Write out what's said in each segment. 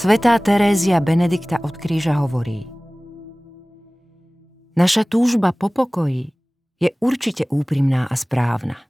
Svetá Terézia Benedikta od kríža hovorí Naša túžba po pokoji je určite úprimná a správna.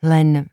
Len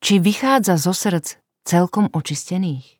či vychádza zo srdc celkom očistených?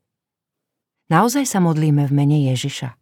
Naozaj sa modlíme v mene Ježiša.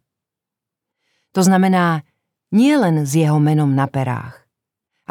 To znamená nie len s jeho menom na perách,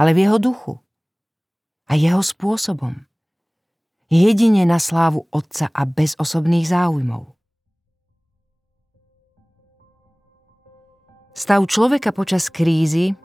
ale v jeho duchu a jeho spôsobom jedine na slávu Otca a bez osobných záujmov. Stav človeka počas krízy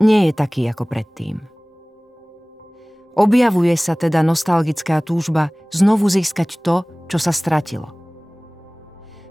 nie je taký ako predtým. Objavuje sa teda nostalgická túžba znovu získať to, čo sa stratilo.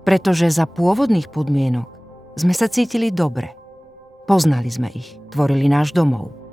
Pretože za pôvodných podmienok sme sa cítili dobre. Poznali sme ich, tvorili náš domov.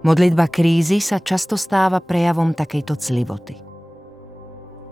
Modlitba krízy sa často stáva prejavom takejto clivoty.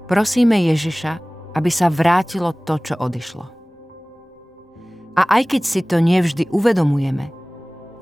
Prosíme Ježiša, aby sa vrátilo to, čo odišlo. A aj keď si to nevždy uvedomujeme,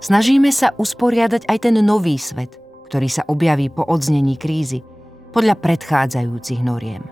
snažíme sa usporiadať aj ten nový svet, ktorý sa objaví po odznení krízy, podľa predchádzajúcich noriem.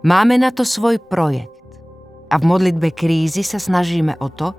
Máme na to svoj projekt a v modlitbe krízy sa snažíme o to,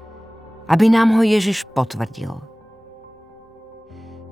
aby nám ho Ježiš potvrdil –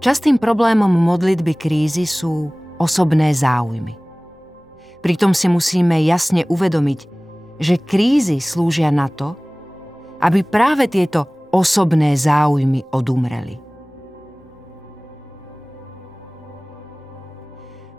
Častým problémom modlitby krízy sú osobné záujmy. Pritom si musíme jasne uvedomiť, že krízy slúžia na to, aby práve tieto osobné záujmy odumreli.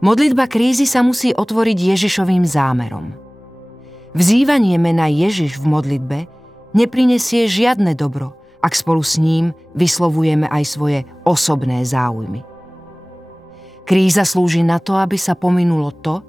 Modlitba krízy sa musí otvoriť Ježišovým zámerom. Vzývanie mena Ježiš v modlitbe neprinesie žiadne dobro, ak spolu s ním vyslovujeme aj svoje osobné záujmy. Kríza slúži na to, aby sa pominulo to,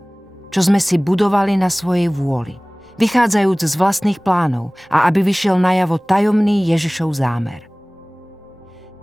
čo sme si budovali na svojej vôli, vychádzajúc z vlastných plánov a aby vyšiel najavo tajomný Ježišov zámer.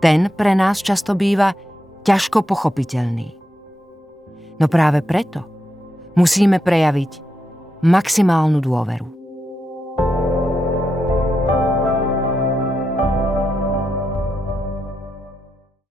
Ten pre nás často býva ťažko pochopiteľný. No práve preto musíme prejaviť maximálnu dôveru.